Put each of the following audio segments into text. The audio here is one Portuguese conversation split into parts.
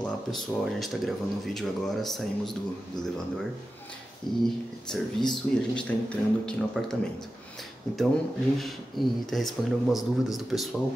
Olá pessoal, a gente está gravando um vídeo agora, saímos do, do elevador e de serviço e a gente está entrando aqui no apartamento. Então a gente está respondendo algumas dúvidas do pessoal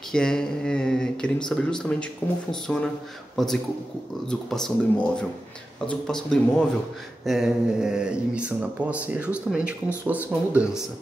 que é querendo saber justamente como funciona a desocupação do imóvel. A desocupação do imóvel é, e emissão na posse é justamente como se fosse uma mudança.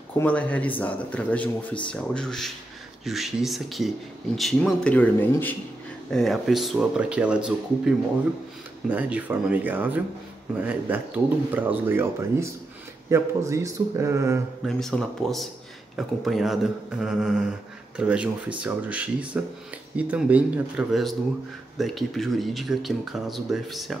Como ela é realizada? Através de um oficial de, de justiça que intima anteriormente é, a pessoa para que ela desocupe o imóvel né, de forma amigável, né, dá todo um prazo legal para isso, e após isso, é, na emissão da posse, é acompanhada é, através de um oficial de justiça e também através do, da equipe jurídica, que no caso da FCA.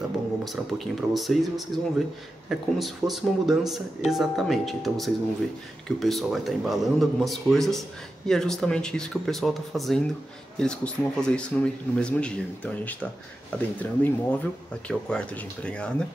Tá bom? Vou mostrar um pouquinho para vocês e vocês vão ver. É como se fosse uma mudança exatamente. Então vocês vão ver que o pessoal vai estar tá embalando algumas coisas e é justamente isso que o pessoal está fazendo. Eles costumam fazer isso no, no mesmo dia. Então a gente está adentrando o imóvel. Aqui é o quarto de empregada.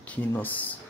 Aqui nós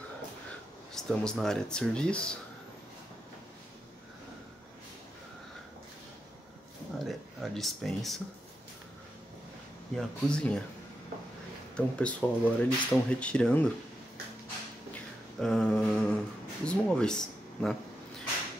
estamos na área de serviço. A, área, a dispensa e a cozinha. Então, pessoal, agora eles estão retirando uh, os móveis, né?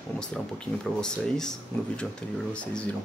Vou mostrar um pouquinho para vocês. No vídeo anterior vocês viram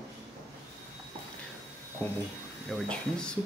como é o edifício.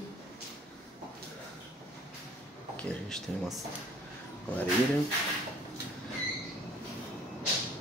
Aqui a gente tem uma lareira.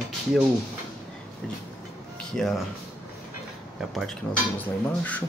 Aqui é o aqui é a, é a parte que nós vimos lá embaixo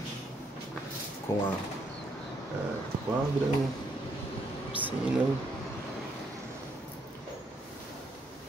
com a quadra, piscina.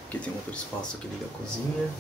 Aqui tem um outro espaço aqui da cozinha.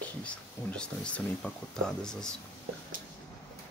Aqui também empacotadas as,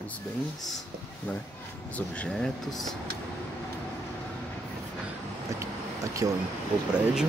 os bens, né? os objetos. Aqui, aqui ó, o prédio.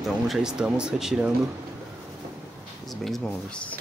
Então já estamos retirando os bens móveis.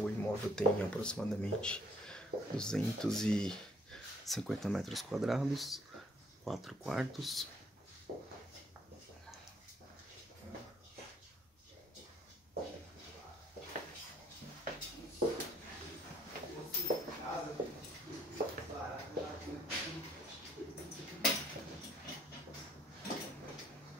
O imóvel tem aproximadamente 250 metros quadrados, quatro quartos.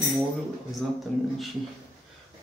Imóvel exatamente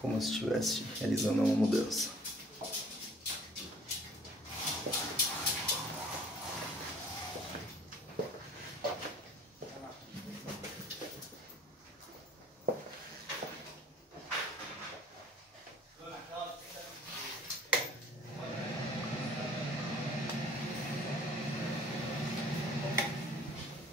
como se estivesse realizando uma mudança.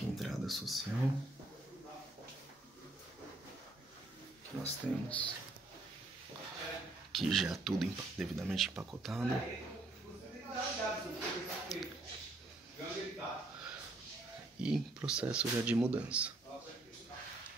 aqui entrada social. Aqui nós temos aqui já tudo devidamente empacotado. E processo já de mudança.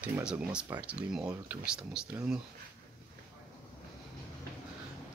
Tem mais algumas partes do imóvel que eu vou estar mostrando.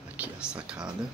Aqui a sacada.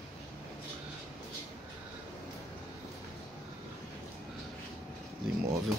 do imóvel.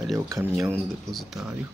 Ali é o caminhão do depositário.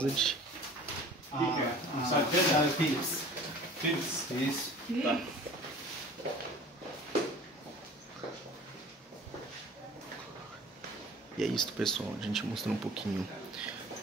Closet. Ah, ah, verdade, Pires. Pires. Isso. Tá. E é isso, pessoal. A gente mostrou um pouquinho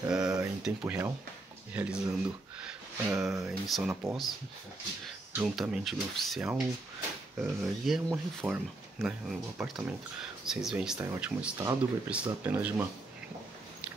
uh, em tempo real, realizando uh, emissão na posse, juntamente do oficial. Uh, e é uma reforma, né? O apartamento, vocês veem, está em ótimo estado, vai precisar apenas de uma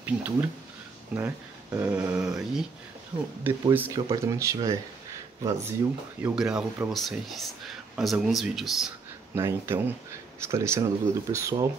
pintura, né? E depois que o apartamento estiver vazio, eu gravo para vocês mais alguns vídeos, né? Então, esclarecendo a dúvida do pessoal,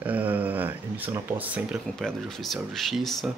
Uh, emissão na posse sempre acompanhada de oficial de justiça,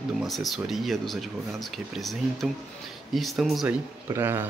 de uma assessoria dos advogados que representam. E estamos aí para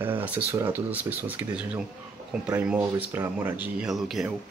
uh, assessorar todas as pessoas que desejam comprar imóveis para moradia, aluguel,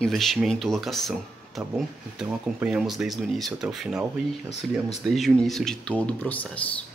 investimento, locação, tá bom? Então acompanhamos desde o início até o final e auxiliamos desde o início de todo o processo,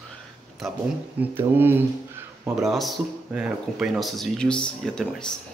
tá bom? Então um abraço, é, acompanhe nossos vídeos e até mais.